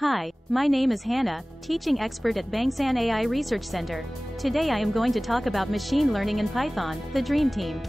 Hi, my name is Hannah, teaching expert at Bangsaen AI Research Center. Today I am going to talk about machine learning in Python, the Dream Team.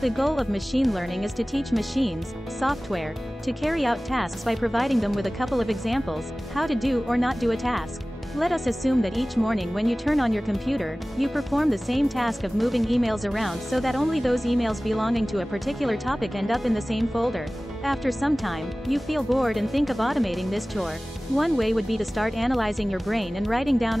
The goal of machine learning is to teach machines, software, to carry out tasks by providing them with a couple of examples, how to do or not do a task. Let us assume that each morning when you turn on your computer, you perform the same task of moving emails around so that only those emails belonging to a particular topic end up in the same folder. After some time, you feel bored and think of automating this chore. One way would be to start analyzing your brain and writing down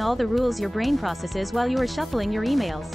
all the rules your brain processes while you are shuffling your emails.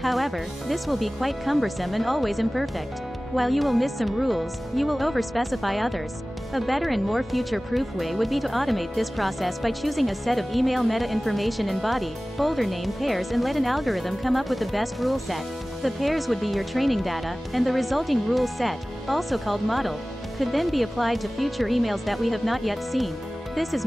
However, this will be quite cumbersome and always imperfect. While you will miss some rules, you will overspecify others. A better and more future-proof way would be to automate this process by choosing a set of email meta-information and body, folder name pairs and let an algorithm come up with the best rule set. The pairs would be your training data, and the resulting rule set, also called model, could then be applied to future emails that we have not yet seen. This is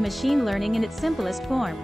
machine learning in its simplest form.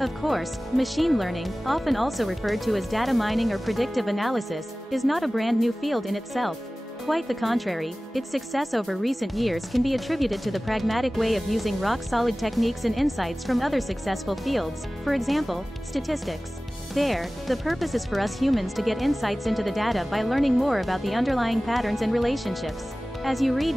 Of course, machine learning, often also referred to as data mining or predictive analysis, is not a brand new field in itself. Quite the contrary, its success over recent years can be attributed to the pragmatic way of using rock-solid techniques and insights from other successful fields, for example, statistics. There, the purpose is for us humans to get insights into the data by learning more about the underlying patterns and relationships. As you read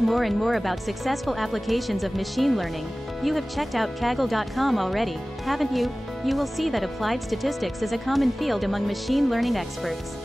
more and more about successful applications of machine learning, you have checked out Kaggle.com already, haven't you? You will see that applied statistics is a common field among machine learning experts.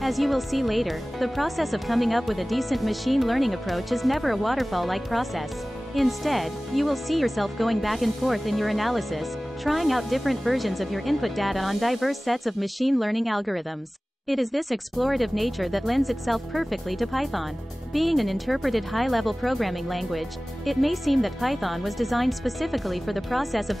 As you will see later, the process of coming up with a decent machine learning approach is never a waterfall-like process. Instead, you will see yourself going back and forth in your analysis, trying out different versions of your input data on diverse sets of machine learning algorithms. It is this explorative nature that lends itself perfectly to Python. Being an interpreted high-level programming language, it may seem that Python was designed specifically for the process of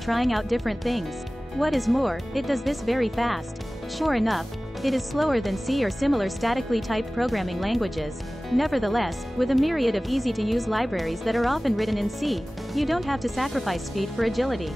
trying out different things. What is more, it does this very fast. Sure enough, it is slower than C or similar statically typed programming languages. Nevertheless, with a myriad of easy-to-use libraries that are often written in C, you don't have to sacrifice speed for agility.